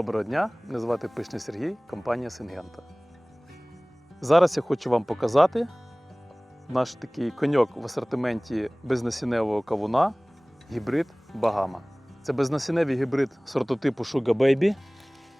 Доброго дня, мене звати Пишний Сергій, компанія Сингента. Зараз я хочу вам показати наш такий коньок в асортименті безнасінневого кавуна гібрид Багама. Це безнасінневий гібрид сортотипу Sugar Baby,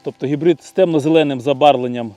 тобто гібрид з темно-зеленим забарвленням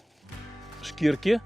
шкірки.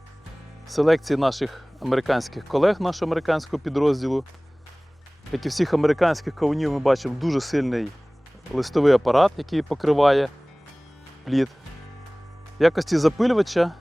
Селекції наших американських колег, нашого американського підрозділу. Як і всіх американських кавунів, ми бачимо дуже сильний листовий апарат, який покриває плід. В якості запилювача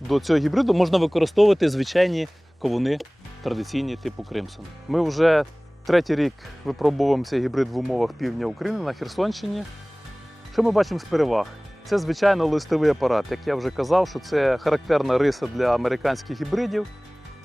до цього гібриду можна використовувати звичайні ковуни традиційні типу Кримсон. Ми вже третій рік випробовуємо цей гібрид в умовах півдня України на Херсонщині. Що ми бачимо з переваг? Це звичайно листовий апарат. Як я вже казав, що це характерна риса для американських гібридів.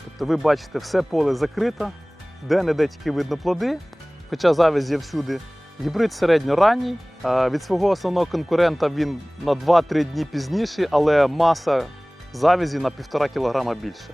Тобто ви бачите, все поле закрито, де-не-де тільки видно плоди, хоча завязь є всюди. Гібрид середньоранній. Від свого основного конкурента він на 2-3 дні пізніший, але маса завязі на 1,5 кг більше.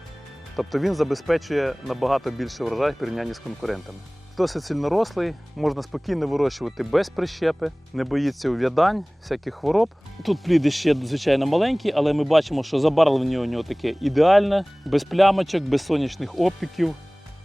Тобто він забезпечує набагато більше врожай в порівнянні з конкурентами. Досить сильнорослий, можна спокійно вирощувати без прищепи, не боїться ув'ядань, всяких хвороб. Тут плід ще звичайно маленький, але ми бачимо, що забарвлення у нього таке ідеальне, без плямочок, без сонячних опіків.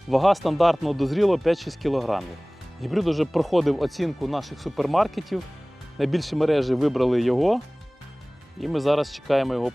Вага стандартного дозріло 5-6 кг. Гібрид вже проходив оцінку наших супермаркетів. Найбільші мережі вибрали його, і ми зараз чекаємо його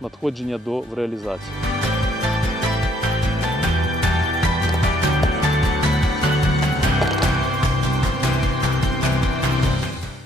надходження до в реалізацію.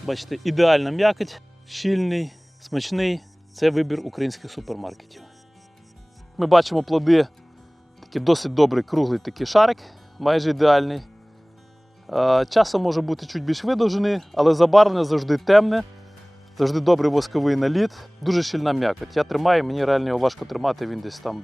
Бачите, ідеальна м'якоть, щільний, смачний. Це вибір українських супермаркетів. Ми бачимо плоди, такий досить добрий круглий такий шарик, майже ідеальний. Е, Часом може бути чуть більш видовжений, але забарвлення завжди темне, завжди добрий восковий наліт, дуже щільна м'якоть. Я тримаю, мені реально його важко тримати, він десь там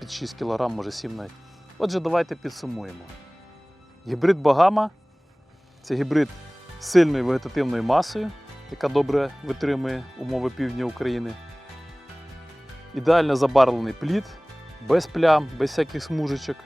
під 6 кг, може 7 навіть. Отже, давайте підсумуємо. Гібрид Багама це гібрид з сильною вегетативною масою, яка добре витримує умови півдня України. Ідеально забарвлений плід, без плям, без всяких смужечок.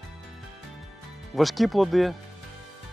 Важкі плоди,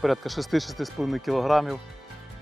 порядка 6-6,5 кг.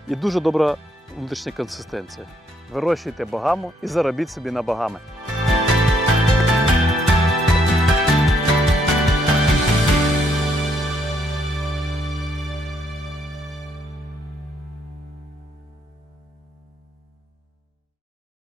І дуже добра внутрішня консистенція. Вирощуйте багаму і заробіть собі на багами.